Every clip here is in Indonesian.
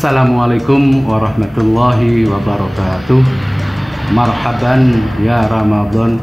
Assalamualaikum warahmatullahi wabarakatuh Marhaban ya Ramadan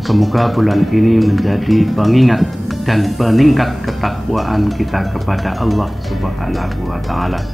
Semoga bulan ini menjadi pengingat dan peningkat ketakwaan kita kepada Allah Subhanahu wa taala.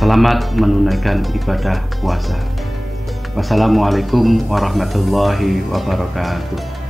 Selamat menunaikan ibadah puasa. Wassalamualaikum warahmatullahi wabarakatuh.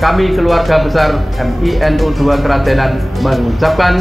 Kami keluarga besar MINU 2 Keratenan mengucapkan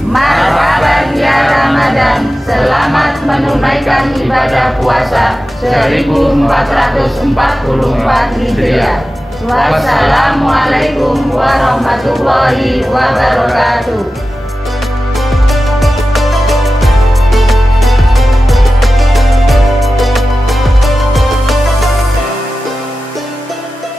Marhaban ya Ramadan, selamat menunaikan ibadah puasa 1444 Hijriah. Wassalamualaikum warahmatullahi wabarakatuh.